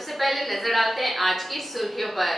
सबसे पहले नज़र आते हैं आज की सुर्खियों पर।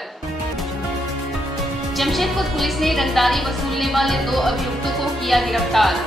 जमशेदपुर पुलिस ने रंगदारी वसूलने वाले दो अभियुक्तों को किया गिरफ़्तार।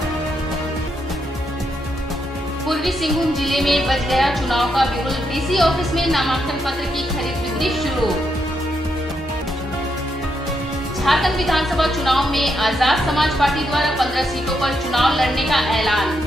पूर्वी सिंहभूम ज़िले में बच गया चुनाव का बिगुल डीसी ऑफ़िस में नामांकन पत्र की खरीद बिक्री शुरू। झारखंड विधानसभा चुनाव में आज़ाद समाज पार्टी द्वारा 15 सीटों पर चुनाव लड़ने का ऐलान।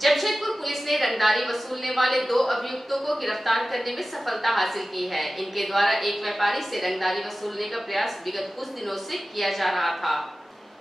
जमशेदपुर ने रंगदारी वसूलने वाले दो अभियुक्तों को गिरफ़्तार करने में सफलता हासिल की है। इनके द्वारा एक व्यापारी से रंगदारी वसूलने का प्रयास विगत कुछ दिनों से किया जा रहा था।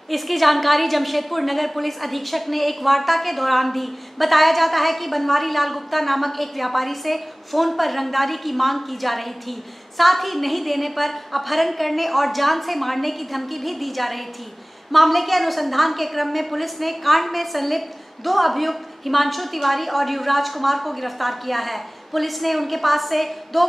इसकी जानकारी जमशेदपुर नगर पुलिस अधीक्षक ने एक वार्ता के दौरान दी। बताया जाता है कि बनवारी लाल गुप्ता नामक एक व्यापारी से फ़ोन पर रंगदारी की मांग की जा रही थी। साथ ही नहीं देने पर अपहरण करने और जान से मारने की धमकी भी दी जा रही थी। मामले के अनुसंधान के क्रम में पुलिस ने कांड में संलिप्त दो अभियुक्त, हिमांशु तिवारी और युवराज कुमार को गिरफ़्तार किया है। पुलिस ने उनके पास से दो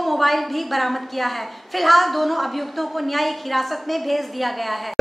मोबाइल भी बरामद किया है। फ़िलहाल दोनों अभियुक्तों को न्यायिक हिरासत में भेज दिया गया है।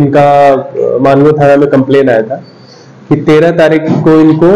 इनका मानगो थाना में कंप्लेन आया था कि तेरह तारीख को इनको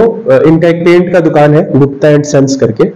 इनका एक पेंट का दुकान है, गुप्ता एंड सन्स करके।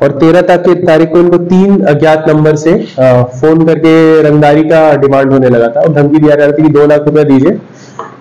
और तेरह तक तारीख को इनको तीन अज्ञात नंबर से फ़ोन करके रंगदारी का डिमांड होने लगा था। और धमकी दिया जा रहा था कि दो लाख रुपया दीजिए,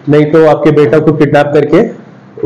नहीं तो आपके बेटा को किडनैप करके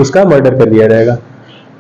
उसका मर्डर कर दिया जाएगा।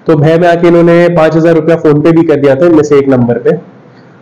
तो भय में आके इन्होंने पाँच हज़ार रुपया फ़ोन पे भी कर दिया था इनमें से एक नंबर पे।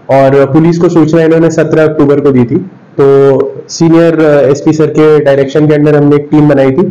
और पुलिस को सूचना इन्होंने सत्रह अक्टूबर को दी थी। तो सीनियर एसपी सर के डायरेक्शन के अंदर हमने एक टीम बनाई थी,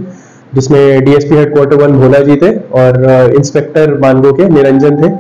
जिसमें DSP headquarter one Bhola ji थे और इंस्पेक्टर मानगो के निरंजन थे।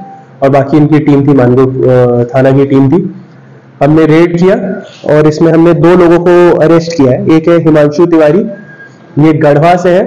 और बाकी इनकी टीम थी, मानगो थाना की टीम थी। हमने रेड किया और इसमें हमने दो लोगों को अरेस्ट किया है। एक है हिमांशु तिवारी, ये गढ़वा से है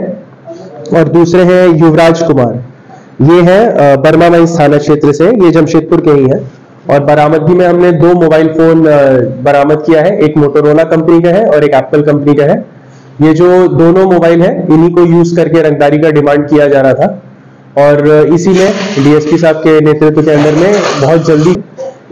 और दूसरे हैं युवराज कुमार। ये है बर्मा माइंस थाना क्षेत्र से, ये जमशेदपुर के ही है। और बरामदगी में हमने दो मोबाइल फ़ोन बरामद किया है। एक मोटोरोला कंपनी का है और एक एप्पल कंपनी का है। ये जो दोनों मोबाइल है, इन्हीं को यूज़ करके रंगदारी का डिमांड किया जा रहा था। और इसी में डीएसपी साहब के नेतृत्व के अंदर में बहुत जल्दी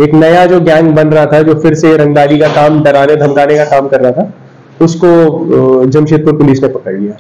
एक नया जो गैंग बन रहा था, जो फिर से रंगदारी का काम, डराने, धमकाने का काम कर रहा था, उसको जमशेदपुर पुलिस ने पकड़ लिया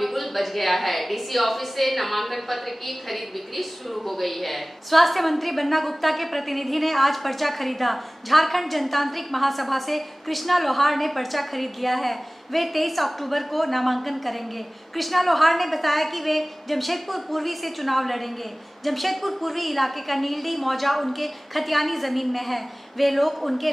पूर्वी गया है डीसी ऑफ़िस से नामांकन पत्र की खरीद बिक्री शुरू हो गई है स्वास्थ्य मंत्री बन्ना गुप्ता के प्रतिनिधि ने आज पर्चा खरीदा। झारखंड जनतांत्रिक महासभा से कृष्णा लोहार ने पर्चा खरीद लिया है। वे 23 अक्टूबर को नामांकन करेंगे। कृष्णा लोहार ने बताया कि वे जमशेदपुर पूर्वी से चुनाव लड़ेंगे। जमशेदपुर पूर्वी इलाके का नीलडी मौजा उनके खतियानी ज़मीन में है। वे लोग उनके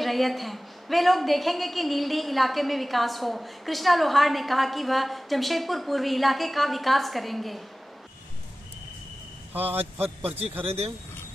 रैयत हैं। वे लोग देखेंगे कि नीलडी इलाके में विकास हो। कृष्णा लोहार ने कहा कि वह जमशेदपुर पूर्वी इलाके का विकास करेंगे। हाँ आज फट पर्ची खरीदे।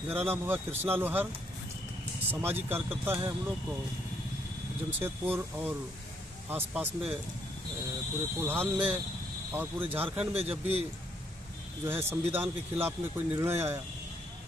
मेरा नाम हुआ कृष्णा लोहार। सामाजिक कार्यकर्ता है हम लोग को। जमशेदपुर और आसपास में पूरे कोल्हान में और पूरे झारखंड में जब भी जो है संविधान के खिलाफ में कोई निर्णय आया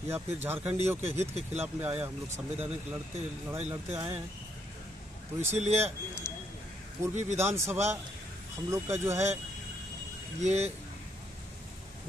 या फिर झारखंडियों के हित के खिलाफ में आया, हम लोग संवैधानिक लड़ते, लड़ाई लड़ते आए हैं। तो इसीलिए पूर्वी विधानसभा हम लोग का जो है ये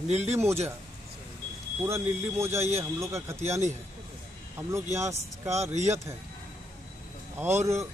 नीलडी मोजा पूरा नीली मोजा ये हम लोग का खतियानी है। हम लोग यहाँ का रियत है। और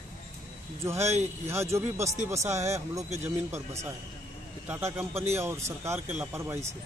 जो है, यहाँ जो भी बस्ती बसा है, हम लोग के ज़मीन पर बसा है। टाटा कंपनी और सरकार के लापरवाही से।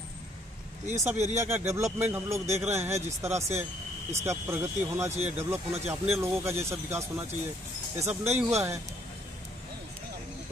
तो ये सब एरिया का डेवलपमेंट हम लोग देख रहे हैं, जिस तरह से इसका प्रगति होना चाहिए, डेवलप होना चाहिए, अपने लोगों का जैसा विकास होना चाहिए, ये सब नहीं हुआ है।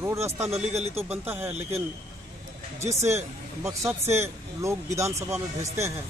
रोड रास्ता नली गली तो बनता है, लेकिन जिस मकसद से लोग विधानसभा में भेजते हैं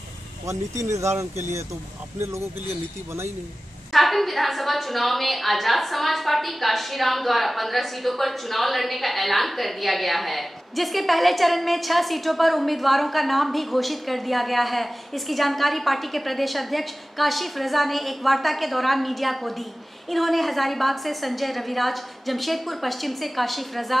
वह नीति निर्धारण के लिए तो अपने लोगों के लिए नीति बनाई नहीं। झारखंड विधानसभा चुनाव में आज़ाद समाज पार्टी काशीराम द्वारा 15 सीटों पर चुनाव लड़ने का ऐलान कर दिया गया है। जिसके पहले चरण में छह सीटों पर उम्मीदवारों का नाम भी घोषित कर दिया गया है। इसकी जानकारी पार्टी के प्रदेश अध्यक्ष काशिफ रजा ने एक वार्ता के दौरान मीडिया को दी। इन्होंने हजारीबाग से संजय रविराज, जमशेदपुर पश्चिम से काशिफ रजा,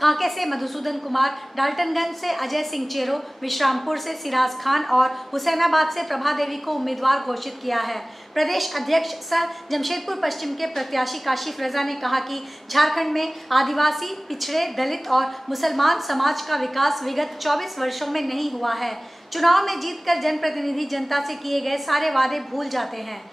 कांके से मधुसूदन कुमार, डाल्टनगंज से अजय सिंह चेरो, विश्रामपुर से सिराज खान और हुसैनाबाद से प्रभा देवी को उम्मीदवार घोषित किया है। प्रदेश अध्यक्ष सह जमशेदपुर पश्चिम के प्रत्याशी काशिफ रजा ने कहा कि झारखंड में आदिवासी, पिछड़े, दलित और मुसलमान समाज का विकास विगत 24 वर्षों में नहीं हुआ है। चुनाव में जीतकर जनप्रतिनिधि जनता से किए गए सारे वादे भूल जाते हैं।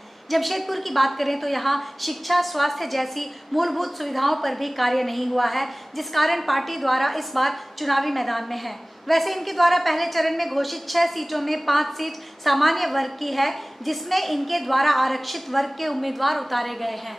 जमशेदपुर की बात करें तो यहाँ शिक्षा, स्वास्थ्य जैसी मूलभूत सुविधाओं पर भी कार्य नहीं हुआ है, जिस कारण पार्टी द्वारा इस बार चुनावी मैदान में है। वैसे इनके द्वारा पहले चरण में घोषित छह सीटों में पाँच सीट सामान्य वर्ग की है, जिसमें इनके द्वारा आरक्षित वर्ग के उम्मीदवार उतारे गए हैं।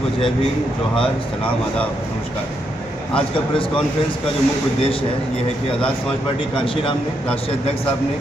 को जय भीम, जोहार, सलाम, आदाब, नमस्कार। आज का प्रेस कॉन्फ्रेंस का जो मुख्य उद्देश्य है, ये है कि आज़ाद समाज पार्टी कांशी राम ने, राष्ट्रीय अध्यक्ष साहब ने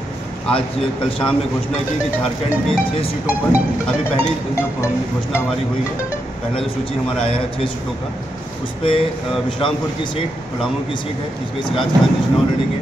आज कल शाम में घोषणा की कि झारखंड की छः सीटों पर, अभी पहली जो घोषणा हमारी हुई है, पहला जो सूची हमारा आया है छः सीटों का, उस पर विश्रामपुर की सीट पलामू की सीट है, जिसमें सिराज खान जी चुनाव लड़ेंगे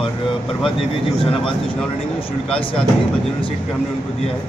और प्रभात देवी जी हुसैनाबाद से चुनाव लड़ेंगे शुल्काज से आती है बजरंग सीट पर हमने उनको दिया है,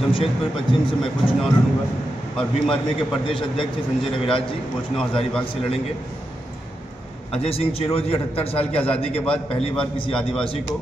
जमशेदपुर, पश्चिम से मैं खुद चुनाव लड़ूँगा। और भीम आर्मी के प्रदेश अध्यक्ष संजय रविराज जी, वो चुनाव हजारीबाग से लड़ेंगे। अजय सिंह चिरो जी अठहत्तर साल की आज़ादी के बाद पहली बार किसी आदिवासी को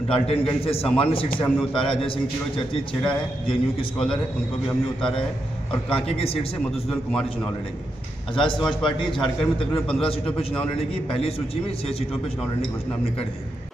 डाल्टनगंज से सामान्य सीट से हमने उतारा अजय सिंह चिरो चर्चित छेड़ा है, जेएनयू के स्कॉलर है, उनको भी हमने उतारा है और कांके की सीट से मधुसूदन कुमार चुनाव लड़ेंगे। आज़ाद समाज पार्टी झारखंड में तकरीबन पंद्रह सीटों पर चुनाव लड़ेगी, पहली सूची में छह सीटों पर चुनाव लड़ने की घोषणा हमने कर दी।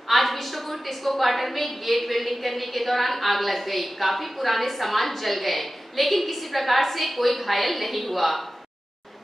टिस्को क्वार्टर में गेट बिल्डिंग करने के दौरान आग लग गई। काफ़ी पुराने सामान जल गए, लेकिन किसी प्रकार से कोई घायल नहीं हुआ।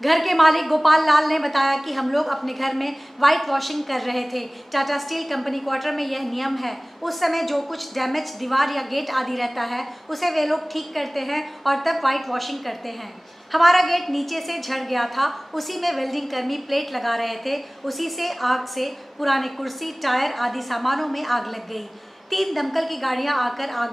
घर के मालिक गोपाल लाल ने बताया कि हम लोग अपने घर में वाइट वॉशिंग कर रहे थे। टाटा स्टील कंपनी क्वार्टर में यह नियम है। उस समय जो कुछ डैमेज दीवार या गेट आदि रहता है, उसे वे लोग ठीक करते हैं और तब वाइट वॉशिंग करते हैं। हमारा गेट नीचे से झड़ गया था। उसी में वेल्डिंग कर्मी प्लेट लगा रहे थे। उसी से आग से पुराने कुर्सी टायर आदि सामानों में आग लग गई। तीन दमकल की गाड़ियाँ आकर आग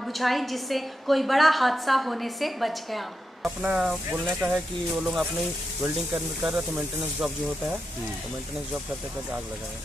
बुझाई जिससे कोई बड़ा हादसा होने से बच गया। अपना बोलने का है कि वो लोग अपनी वेल्डिंग कर, कर रहे थे मेंटेनेंस जॉब जो होता है तो मेंटेनेंस जॉब करते करते आग लगा है।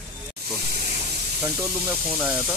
कंट्रोल रूम में फ़ोन आया था।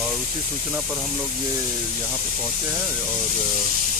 और उसी सूचना पर हम लोग ये यहाँ पे पहुँचे हैं और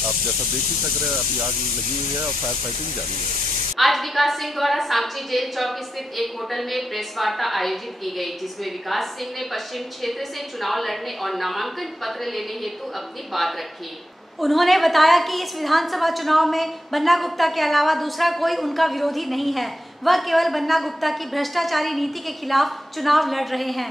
आप जैसा देख ही सक रहे हैं अभी आग लगी हुई है और फायर फाइटिंग जारी है। आज विकास सिंह द्वारा सांची जेल चौक स्थित एक होटल में प्रेस वार्ता आयोजित की गई जिसमें विकास सिंह ने पश्चिम क्षेत्र से चुनाव लड़ने और नामांकन पत्र लेने हेतु अपनी बात रखी। उन्होंने बताया कि इस विधानसभा चुनाव में बन्ना गुप्ता के अलावा दूसरा कोई उनका विरोधी नहीं है। वह केवल बन्ना गुप्ता की भ्रष्टाचारी नीति के खिलाफ चुनाव लड़ रहे हैं।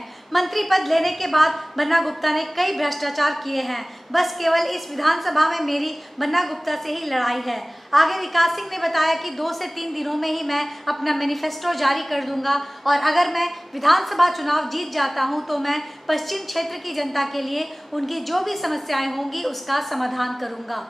मंत्री पद लेने के बाद बन्ना गुप्ता ने कई भ्रष्टाचार किए हैं। बस केवल इस विधानसभा में मेरी बन्ना गुप्ता से ही लड़ाई है। आगे विकास सिंह ने बताया कि दो से तीन दिनों में ही मैं अपना मैनिफेस्टो जारी कर दूँगा और अगर मैं विधानसभा चुनाव जीत जाता हूँ तो मैं पश्चिम क्षेत्र की जनता के लिए उनकी जो भी समस्याएँ होंगी उसका समाधान करूँगा।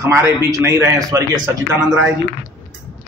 हमारे बीच नहीं रहे स्वर्गीय सचिदानंद राय जी।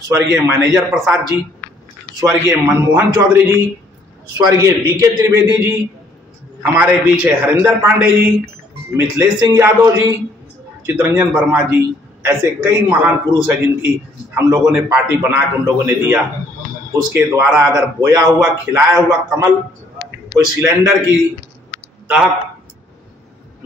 स्वर्गीय मैनेजर प्रसाद जी, स्वर्गीय मनमोहन चौधरी जी, स्वर्गीय बी के त्रिवेदी जी, हमारे बीच है हरिंदर पांडे जी, मिथिलेश सिंह यादव जी, चित्रंजन वर्मा जी, ऐसे कई महान पुरुष हैं जिनकी हम लोगों ने पार्टी बना के उन लोगों ने दिया। उसके द्वारा अगर बोया हुआ, खिलाया हुआ कमल कोई सिलेंडर की दहक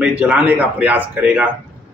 में जलाने का प्रयास करेगा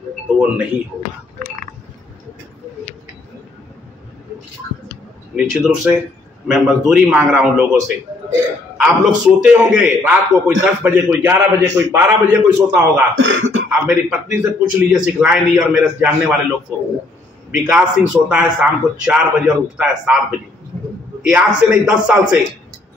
तो वो नहीं होगा। निश्चित रूप से मैं मजदूरी मांग रहा हूँ लोगों से। आप लोग सोते होंगे, रात को कोई दस बजे, कोई ग्यारह बजे, कोई बारह बजे कोई सोता होगा। आप मेरी पत्नी से पूछ लीजिए सिखलाए नहीं और मेरे जानने वाले लोग को। विकास सिंह सोता है शाम को चार बजे और उठता है सात बजे। ये आज से नहीं, दस साल से।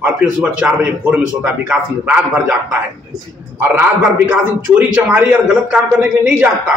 और फिर सुबह चार बजे भोर में सोता है। विकास सिंह रात भर जागता है। और रात भर विकास सिंह चोरी चमारी और गलत काम करने के लिए नहीं जागता।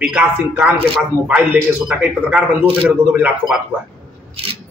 विकास सिंह कान के पास मोबाइल लेके सोता कई पत्रकार बंधुओं से मेरे दो दो बजे रात को बात हुआ है।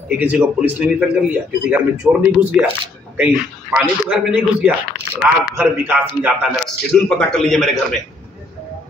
कि किसी को पुलिस ने नहीं तंग कर लिया, किसी घर में चोर नहीं घुस गया, कहीं पानी तो घर में नहीं घुस गया, रात भर विकास नहीं जाता मेरा शेड्यूल पता कर लीजिए मेरे घर में।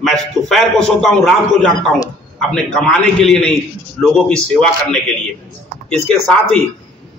मैं दोपहर को सोता हूँ, रात को जागता हूँ, अपने कमाने के लिए नहीं, लोगों की सेवा करने के लिए। इसके साथ ही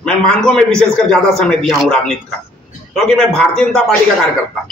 मैं मांगों में विशेषकर ज़्यादा समय दिया हूँ राजनीति का, क्योंकि मैं भारतीय जनता पार्टी का कार्यकर्ता।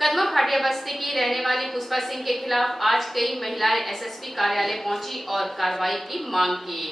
कदमा भाटिया बस्ती की रहने वाली पुष्पा सिंह के खिलाफ आज कई महिलाएँ एसएसपी कार्यालय पहुँची और कार्रवाई की मांग की।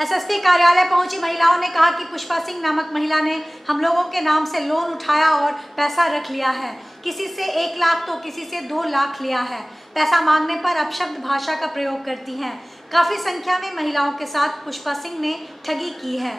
एसएसपी कार्यालय पहुँची, महिलाओं ने कहा कि पुष्पा सिंह नामक महिला ने हम लोगों के नाम से लोन उठाया और पैसा रख लिया है। किसी से एक लाख तो किसी से दो लाख लिया है। पैसा मांगने पर अपशब्द भाषा का प्रयोग करती हैं। काफ़ी संख्या में महिलाओं के साथ पुष्पा सिंह ने ठगी की है।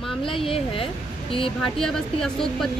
मामला ये है कि भाटिया बस्ती अशोक पद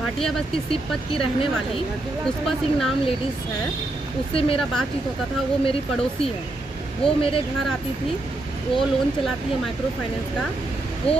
भाटिया बस्ती शिव पद की रहने वाली पुष्पा सिंह नाम लेडीज़ है। उससे मेरा बातचीत होता था, वो मेरी पड़ोसी है। वो मेरे घर आती थी वो लोन चलाती है माइक्रो फाइनेंस का, वो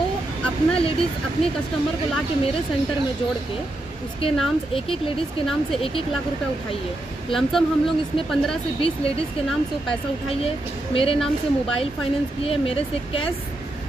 अपना लेडीज़ अपने कस्टमर को ला के मेरे सेंटर में जोड़ के उसके नाम से एक एक लेडीज़ के नाम से एक एक लाख रुपया उठाइए। लमसम हम लोग इसमें पंद्रह से बीस लेडीज़ के नाम से पैसा उठाइए। मेरे नाम से मोबाइल फाइनेंस किए, मेरे से कैश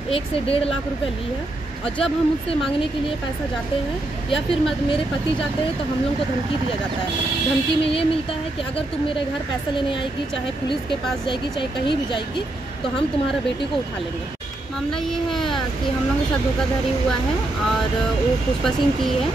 एक से डेढ़ लाख रुपए ली है। और जब हम उससे मांगने के लिए पैसा जाते हैं या फिर मेरे पति जाते हैं तो हम लोग को धमकी दिया जाता है। धमकी में ये मिलता है कि अगर तुम मेरे घर पैसा लेने आएगी, चाहे पुलिस के पास जाएगी, चाहे कहीं भी जाएगी तो हम तुम्हारा बेटी को उठा लेंगे। मामला ये है कि हम लोगों के साथ धोखाधड़ी हुआ है और वो पुष्पा सिंह की है,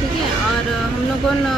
ठीक है? और हम लोगों ने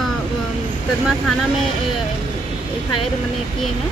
कदमा थाना में एफ़ आई आर मैंने किए हैं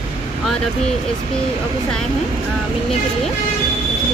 और अभी एसपी ऑफ़िस आए हैं मिलने के लिए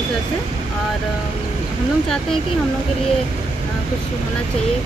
सर से। और हम लोग चाहते हैं कि हम लोग के लिए कुछ होना चाहिए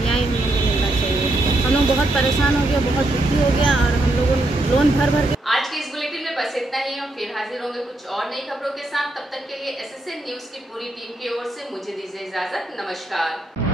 न्याय हम लोग को मिलना चाहिए। हम लोग बहुत परेशान हो गया बहुत दुखी हो गया और हम लोगों लोन भर भर के आज के इस बुलेटिन में बस इतना ही हम फिर हाजिर होंगे कुछ और नई खबरों के साथ। तब तक के लिए एसएसएन न्यूज़ की पूरी टीम की ओर से मुझे दीजिए इजाज़त। नमस्कार।